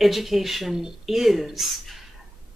education is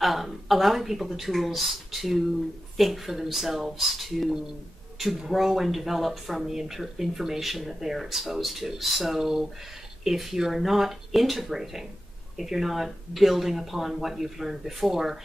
um, allowing people the tools to think for themselves, to to grow and develop from the inter- information that they are exposed to. So, if you're not integrating, if you're not building upon what you've learned before,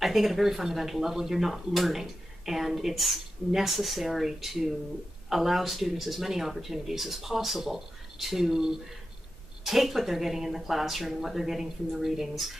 I think at a very fundamental level, you're not learning, and it's necessary to allow students as many opportunities as possible to take what they're getting in the classroom, and what they're getting from the readings,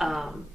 um,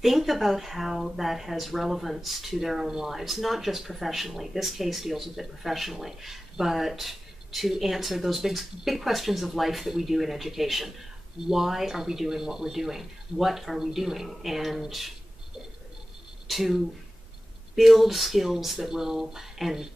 think about how that has relevance to their own lives, not just professionally. This case deals with it professionally, but to answer those big, big questions of life that we do in education. Why are we doing what we're doing? What are we doing? And to build skills that will, and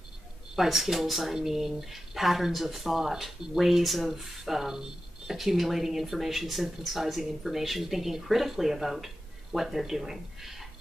by skills I mean patterns of thought, ways of um, accumulating information, synthesizing information, thinking critically about what they're doing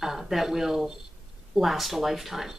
uh, that will last a lifetime.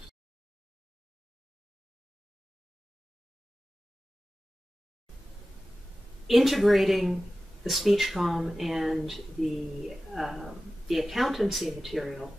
Integrating the speech com and the, um, the accountancy material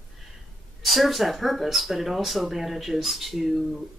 serves that purpose, but it also manages to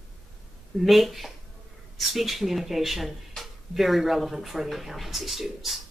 make speech communication very relevant for the accountancy students,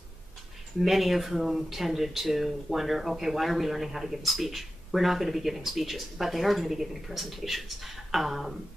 many of whom tended to wonder, okay, why are we learning how to give a speech? We're not going to be giving speeches, but they are going to be giving presentations. Um,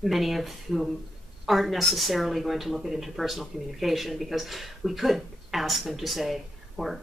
many of whom aren't necessarily going to look at interpersonal communication because we could ask them to say, or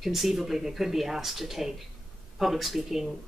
conceivably they could be asked to take public speaking,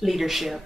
leadership,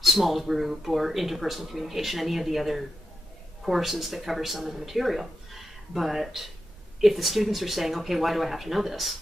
small group, or interpersonal communication, any of the other courses that cover some of the material. But if the students are saying, okay, why do I have to know this?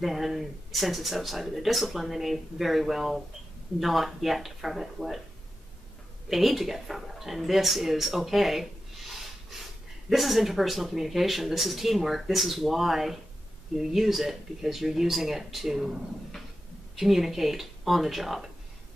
Then since it's outside of their discipline, they may very well not get from it what they need to get from it. And this is, okay, this is interpersonal communication, this is teamwork, this is why you use it, because you're using it to communicate on the job.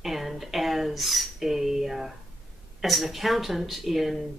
And as a uh, as an accountant in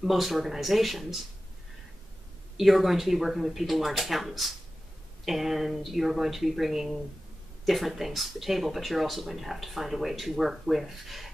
most organizations, you're going to be working with people who aren't accountants. And you're going to be bringing different things to the table, but you're also going to have to find a way to work with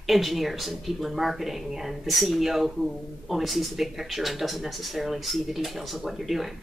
engineers and people in marketing and the CEO who only sees the big picture and doesn't necessarily see the details of what you're doing.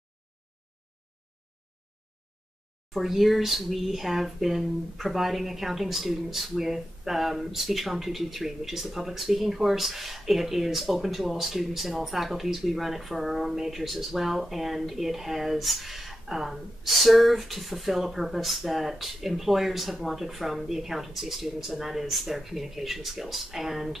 For years, we have been providing accounting students with um, SpeechComm 223, which is the public speaking course. It is open to all students in all faculties. We run it for our own majors as well, and it has um, served to fulfill a purpose that employers have wanted from the accountancy students, and that is their communication skills. And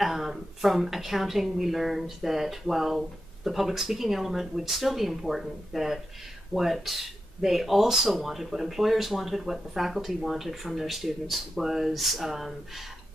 um, from accounting, we learned that while the public speaking element would still be important, that what they also wanted, what employers wanted, what the faculty wanted from their students was um,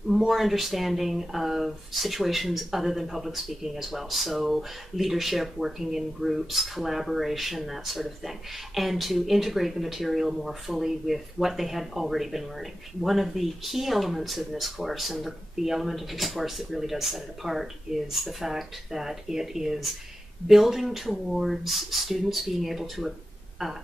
more understanding of situations other than public speaking as well. So leadership, working in groups, collaboration, that sort of thing. And to integrate the material more fully with what they had already been learning. One of the key elements in this course, and the, the element of this course that really does set it apart, is the fact that it is building towards students being able to uh,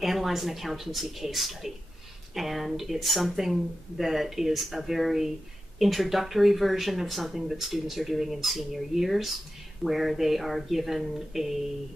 analyze an accountancy case study. And it's something that is a very introductory version of something that students are doing in senior years, where they are given a,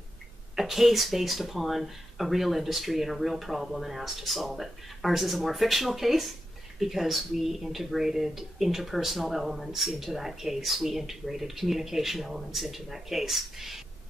a case based upon a real industry and a real problem and asked to solve it. Ours is a more fictional case because we integrated interpersonal elements into that case. We integrated communication elements into that case.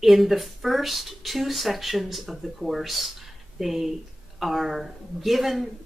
In the first two sections of the course, they are given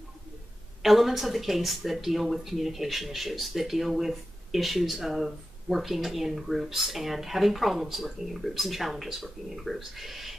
elements of the case that deal with communication issues, that deal with issues of working in groups and having problems working in groups and challenges working in groups.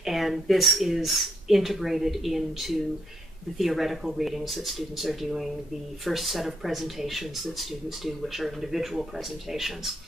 And this is integrated into the theoretical readings that students are doing, the first set of presentations that students do, which are individual presentations.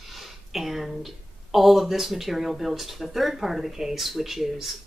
And all of this material builds to the third part of the case, which is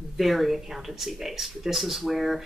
very accountancy based. This is where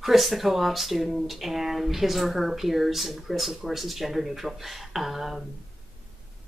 Chris, the co-op student, and his or her peers, and Chris, of course, is gender neutral, um,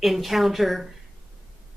encounter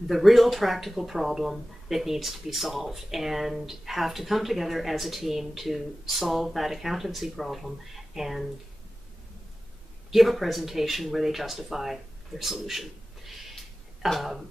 the real practical problem that needs to be solved and have to come together as a team to solve that accountancy problem and give a presentation where they justify their solution. Um,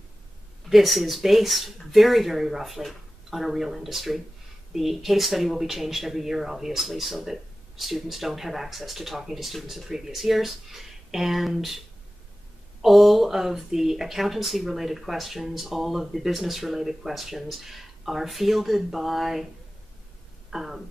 this is based very, very roughly on a real industry. The case study will be changed every year, obviously, so that students don't have access to talking to students of previous years. And all of the accountancy related questions, all of the business related questions are fielded by um,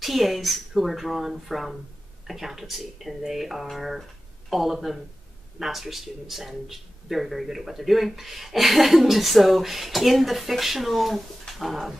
TAs who are drawn from accountancy, and they are all of them master students and very, very good at what they're doing. And so, in the fictional uh,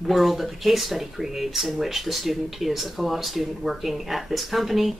world that the case study creates, in which the student is a co op student working at this company,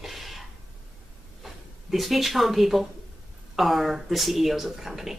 the SpeechCom people are the CEOs of the company.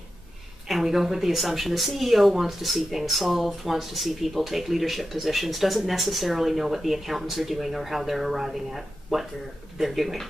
And we go with the assumption the CEO wants to see things solved, wants to see people take leadership positions, doesn't necessarily know what the accountants are doing or how they're arriving at what they're, they're doing.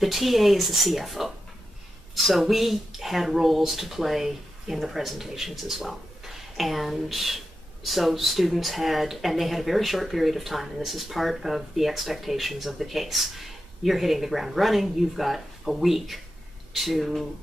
The TA is the CFO. So we had roles to play in the presentations as well. And so students had, and they had a very short period of time, and this is part of the expectations of the case. You're hitting the ground running, you've got a week to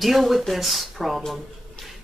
deal with this problem,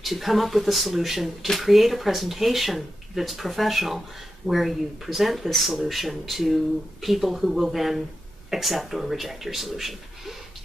to come up with a solution, to create a presentation that's professional where you present this solution to people who will then accept or reject your solution.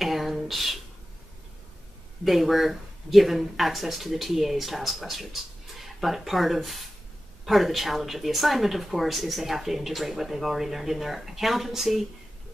And they were given access to the TAs to ask questions. But part of part of the challenge of the assignment, of course, is they have to integrate what they've already learned in their accountancy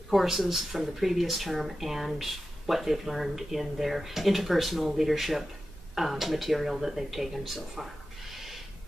courses from the previous term and what they've learned in their interpersonal leadership uh, material that they've taken so far.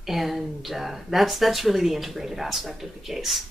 And uh, that's, that's really the integrated aspect of the case.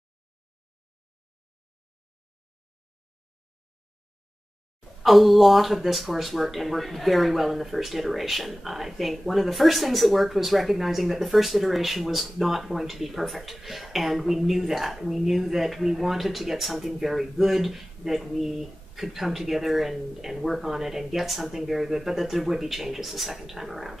A lot of this course worked and worked very well in the first iteration. I think one of the first things that worked was recognizing that the first iteration was not going to be perfect. And we knew that. We knew that we wanted to get something very good, that we could come together and, and work on it and get something very good, but that there would be changes the second time around.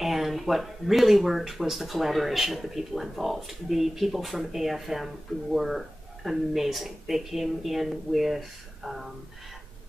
And what really worked was the collaboration of the people involved. The people from AFM were amazing. They came in with um,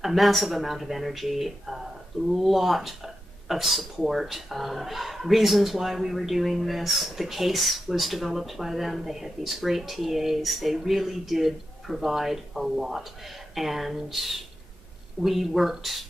a massive amount of energy, a lot of support, um, reasons why we were doing this. The case was developed by them. They had these great TAs. They really did provide a lot and we worked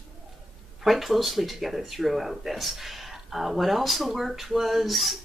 quite closely together throughout this. Uh, what also worked was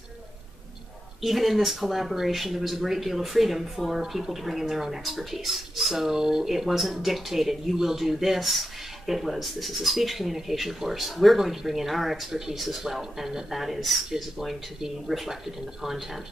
even in this collaboration, there was a great deal of freedom for people to bring in their own expertise. So it wasn't dictated, you will do this. It was, this is a speech communication course. We're going to bring in our expertise as well, and that that is, is going to be reflected in the content.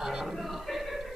Um,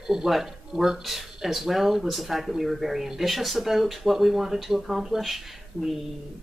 what worked as well was the fact that we were very ambitious about what we wanted to accomplish. We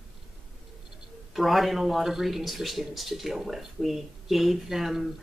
brought in a lot of readings for students to deal with. We gave them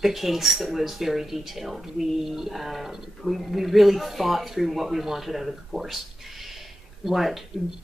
the case that was very detailed. We, um, we, we really thought through what we wanted out of the course. What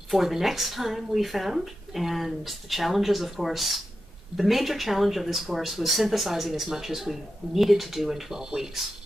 for the next time we found, and the challenges, of course, the major challenge of this course was synthesizing as much as we needed to do in 12 weeks.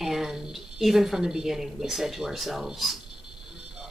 And even from the beginning, we said to ourselves,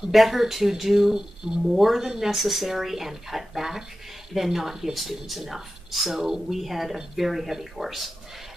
better to do more than necessary and cut back than not give students enough. So we had a very heavy course.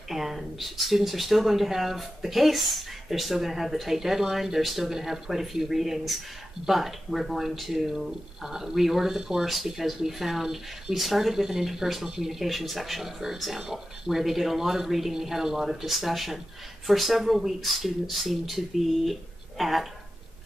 And students are still going to have the case, they're still going to have the tight deadline, they're still going to have quite a few readings, but we're going to uh, reorder the course because we found we started with an interpersonal communication section, for example, where they did a lot of reading, we had a lot of discussion. For several weeks, students seemed to be at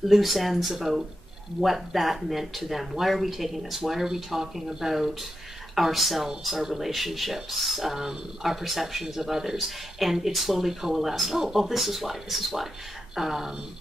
loose ends about what that meant to them. Why are we taking this? Why are we talking about ourselves, our relationships, um, our perceptions of others? And it slowly coalesced. Oh, oh, this is why. This is why. Um,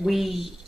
we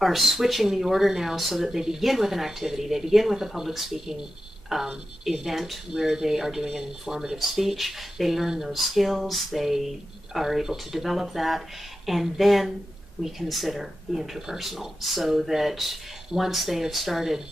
are switching the order now so that they begin with an activity. They begin with a public speaking um, event where they are doing an informative speech. They learn those skills. They are able to develop that. And then we consider the interpersonal so that once they have started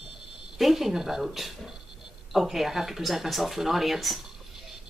thinking about okay, I have to present myself to an audience.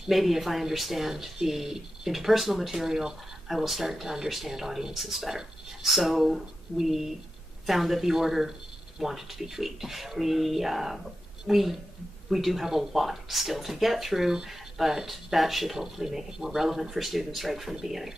Maybe if I understand the interpersonal material, I will start to understand audiences better. So we found that the order wanted to be tweaked. We, uh, we, we do have a lot still to get through, but that should hopefully make it more relevant for students right from the beginning.